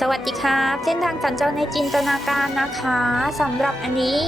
สวัสดีครับเส้นทางสัญจรในจินตนาการนะคะสำหรับอันนี้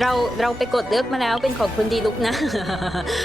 เราเราไปกดเลือกมาแล้วเป็นของคุณดีลุกนะ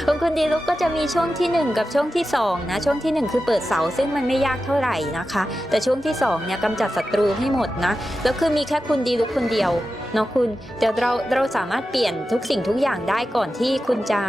ของคุณดีลุกก็จะมีช่วงที่ 1 กับช่วงที่2นะช่วงที่ 1 คือเปิดเสาซึ่งมันไม่ยากเท่าไหร่นะคะ แต่ช่วงที่2เนี่ยกำจัดศัตรูให้หมดนะแล้วคือมีแค่คุณดีลุกคนเดียวเนาะคุณเดี๋ยวเราเราสามารถเปลี่ยนทุกสิ่งทุกอย่างได้ก่อนที่คุณจะ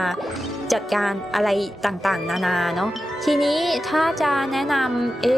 จัดการอะไรต่างๆ นานาเนาะทีนี้ถ้าจะแนะนำเอ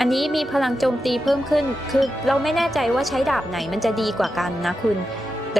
อันนี้มีพลังโจมตีเพิ่มขึ้น คือเราไม่แน่ใจว่าใช้ดาบไหนมันจะดีกว่ากันนะคุณ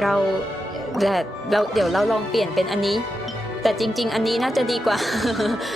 เราแต่เราเดี๋ยวเราลองเปลี่ยนเป็นอันนี้ แต่จริง ๆ อันนี้น่าจะดีกว่า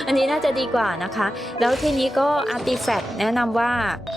อันนี้น่าจะดีกว่านะคะ แล้วทีนี้ก็อาร์ติแฟกต์แนะนำว่า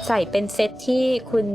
ใส่เป็นเซตที่คุณ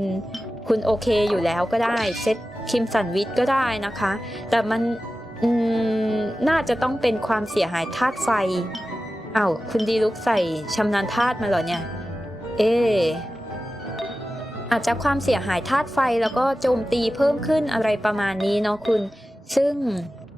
คุณโอเคอยู่แล้วก็ได้เซตคิมสันวิทก็ได้นะคะ แต่มันน่าจะต้องเป็นความเสียหายธาตุไฟอ้าวคุณดีลุกใส่ชำนาญธาตุมาเหรอเนี่ย เอออาจจะความเสียหายธาตุไฟแล้วก็โจมตีเพิ่มขึ้นอะไรประมาณนี้เนาะคุณ ซึ่ง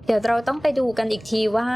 เดี๋ยวเราต้องไปดูกันอีกทีว่า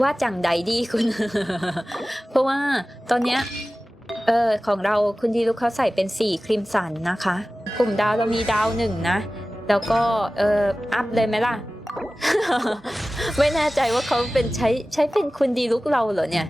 ว่าจังใดดีคุณ เพราะว่าตอนเนี้ยเออของเราคุณดีลูกเขาใส่เป็นสีครีมสันนะคะ กลุ่มดาวเรามีดาวหนึ่งนะ แล้วก็เอออัพเลยไหมล่ะ ไม่แน่ใจว่าเขาเป็นใช้ใช้เป็นคุณดีลุกเราเหรอเนี่ย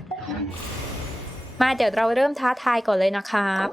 มาเดี๋ยวเราเริ่มท้าทายก่อนเลยนะครับ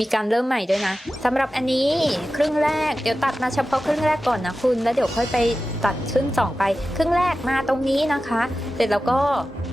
มีการเริ่มใหม่ด้วยนะสำหรับอันนี้ครึ่งแรกเดี๋ยวตัดมาเฉพาะครึ่งแรกก่อนนะคุณ แล้วเดี๋ยวค่อยไปตัดครึ่งสองไป ครึ่งแรกมาตรงนี้นะคะ เสร็จแล้วก็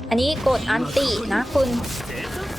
อันนี้กดอันตินะคุณ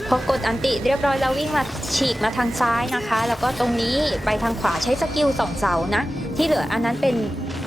พอกดอันติเรียบร้อยแล้ววิ่งมาฉีกมาทางซ้ายนะคะ แล้วก็ตรงนี้ไปทางขวาใช้สกิลสองเสานะ ที่เหลืออันนั้นเป็น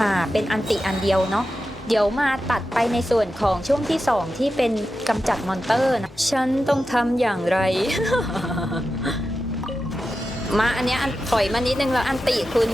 อ่าเป็นอันติอันเดียวเนาะ เดี๋ยวมาตัดไปในส่วนของช่วงที่ 2 ที่เป็นกำจัดมอนเตอร์นะ ฉันต้องทำอย่างไร มาอันเนี้ยอันถอยมานิดนึงแล้วอันติคุณ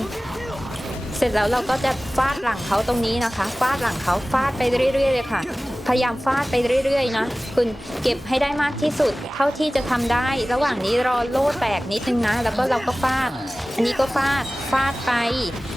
เสร็จแล้วเราก็จะฟาดหลังเขาตรงนี้นะคะ ฟาดหลังเขาฟาดไปเรื่อยๆเลยค่ะ พยายามฟาดไปเรื่อยๆนะคุณเก็บให้ได้มากที่สุด เท่าที่จะทำได้ ระหว่างนี้รอโล่แตกนิดนึงนะ แล้วก็เราก็ฟาด อันนี้ก็ฟาดฟาดไป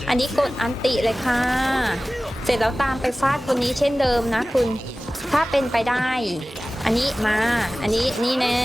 อันนี้กดอันติเลยค่ะ เสร็จแล้วตามไปฟาดคนนี้เช่นเดิมนะคุณถ้าเป็นไปได้ อันนี้มา อันนี้นี่แน่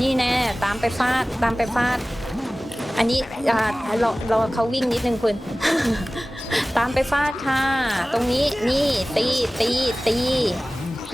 นี่แน่ ตามไปฟาด ตามไปฟาด อันนี้อ่ารอรอเขาวิ่งนิดนึงคุณ ตามไปฟาดค่ะ ตรงนี้นี่ตีตีตี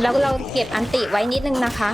แล้วเราเก็บอันติไว้นิดนึงนะคะ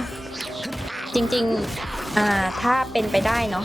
จริงๆอ่าถ้าเป็นไปได้เนาะ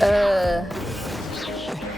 เออ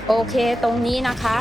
โอเคตรงนี้นะคะ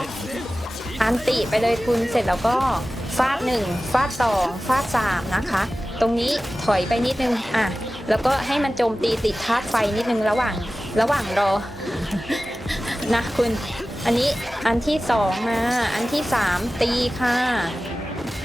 อันติไปเลยคุณเสร็จแล้วก็ฟาดหนึ่งฟาดสองฟาดสามนะคะ ตรงนี้ถอยไปนิดนึงอะแล้วก็ให้มันโจมตีติดธาตุไฟนิดนึงระหว่าง ระหว่างรอ นะคุณ อันนี้อันที่สองมาอันที่สามตีค่ะ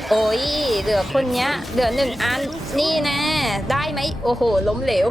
โอ้ยเหลือคนเนี้ย เหลือหนึ่งอันนี่แน่ได้ไหมโอ้โห ล้มเหลว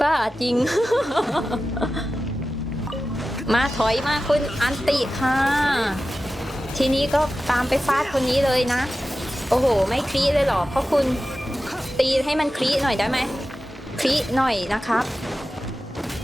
บ้าจริง มาถอยมาคุณอันติค่ะ ทีนี้ก็ตามไปฟาดคนนี้เลยนะ โอ้โห ไม่คลีเลยเหรอเพราะคุณตีให้มันคลีหน่อยได้ไหม คลีหน่อยนะครับ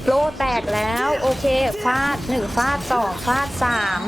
โลแตกแล้วโอเคฟาดหนึ่งฟาดสองฟาดสาม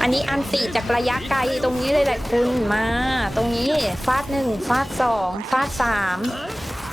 อันนี้อันติจากระยะไกลตรงนี้เลยแหละคุณมา ตรงนี้ฟาดหนึ่งฟาดสองฟาดสาม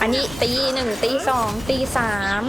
อันนี้ตีหนึ่งตีสองตีสาม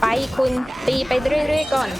ไปคุณตีไปเรื่อยๆก่อน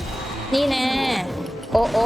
นี่แน่โอโอ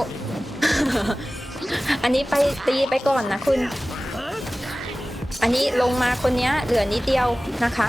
อันนี้ไปตีไปก่อนนะคุณ อันนี้ลงมาคนนี้เหลือนิดเดียวนะคะ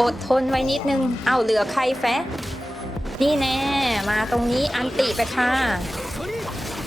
อดทนไว้นิดนึง เอาเหลือใครแฟะ นี่แน่ มาตรงนี้อันติไปค่ะ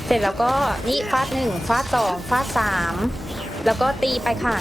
เสร็จแล้วก็นี่ฟาดหนึ่งฟาดสองฟาดสามแล้วก็ตีไปค่ะ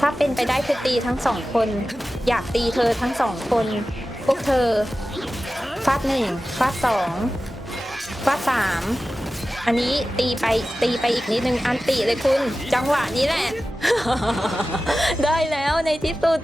ถ้าเป็นไปได้คือตีทั้งสองคน อยากตีเธอทั้งสองคน พวกเธอ ฟาดหนึ่งฟาดสองฟาดสาม อันนี้ตีไปตีไปอีกนิดนึงอันติเลยคุณ จังหวะนี้แหละ ได้แล้วในที่สุด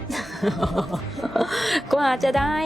กว่าจะได้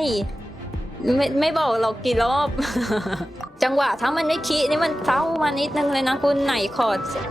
ไม่ไม่บอกเรากี่รอบ จังหวะถ้ามันไม่คินี่มันเศร้ามานิดนึงเลยนะคุณไหนขอ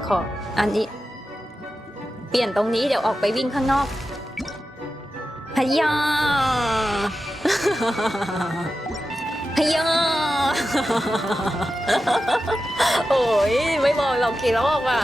ขอ อันนี้ เปลี่ยนตรงนี้เดี๋ยวออกไปวิ่งข้างนอกพยา ยาโอ้ยไม่บอกเรากี่รอบอะ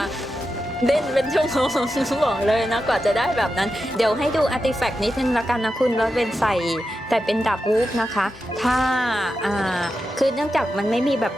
เด่นเป็นชั่วโมงบอกเลยนะกว่าจะได้แบบนั้น เดี๋ยวให้ดูอาร์ติแฟกต์นิดนึงละกันนะคุณว่าเป็นใส่แต่เป็นดับวูฟนะคะ ถ้าอ่าคือเนื่องจากมันไม่มีแบบ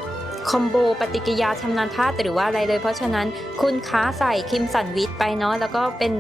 คอมโบปฏิกิยาชำนาญธาตุหรือว่าอะไรเลย เพราะฉะนั้นคุณค้าใส่คิมสันวิทไปเนาะแล้วก็เป็น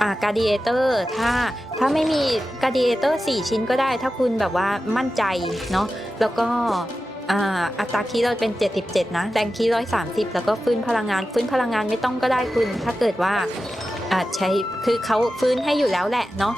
อ่าการดิเอเตอร์ถ้าถ้าไม่มีการดิเอเตอร์4ชิ้นก็ได้ ถ้าคุณแบบว่ามั่นใจเนาะแล้วก็อ่าอัตราคีย์เราเป็น 77 นะแรงคีย์130แล้วก็ฟื้นพลังงาน ฟื้นพลังงานไม่ต้องก็ได้คุณ ถ้าเกิดว่าอ่าใช้ คือเขาฟื้นให้อยู่แล้วแหละเนาะ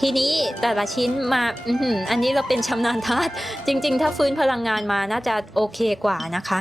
ทีนี้แต่ละชิ้นมาอืมอันนี้เราเป็นชำนาญธาตุจริง ๆ ถ้าฟื้นพลังงานมาน่าจะโอเคกว่านะคะ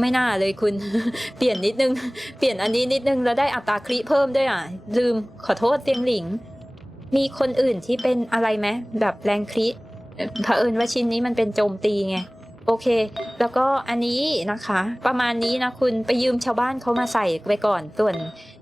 ไม่น่าเลยคุณ เปลี่ยนนิดนึง เปลี่ยนอันนี้นิดนึงแล้วได้อัตราคลิเพิ่มด้วยอะ ลืมขอโทษเตียงหลิง มีคนอื่นที่เป็นอะไรไหมแบบแรงคลิเผอิญว่าชิ้นนี้มันเป็นโจมตีไง โอเค แล้วก็อันนี้นะคะ ประมาณนี้นะคุณไปยืมชาวบ้านเขามาใส่ไปก่อนส่วน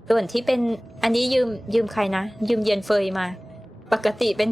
ส่วนที่เป็นอันนี้ยืมยืมใครนะ ยืมเย็นเฟยมา ปกติเป็น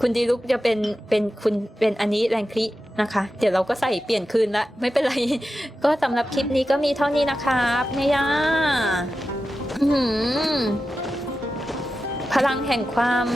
คุณดีลุกจะเป็นเป็นคุณเป็นอันนี้แรงคลินะคะ เดี๋ยวเราก็ใส่เปลี่ยนคืนละไม่เป็นไร ก็สำหรับคลิปนี้ก็มีเท่านี้นะครับเนี่ยพลังแห่งความ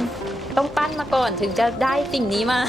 ต้องปั้นมาก่อนถึงจะได้สิ่งนี้มา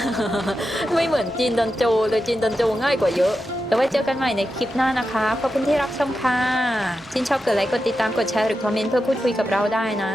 ไม่เหมือนจีนดอนโจเลยจีนดอนโจง่ายกว่าเยอะ แล้วไว้เจอกันใหม่ในคลิปหน้านะคะขอบคุณที่รับชมค่ะชื่นชอบกดไลค์กดติดตามกดแชร์หรือคอมเมนต์เพื่อพูดคุยกับเราได้นะ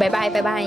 บายบายบายบาย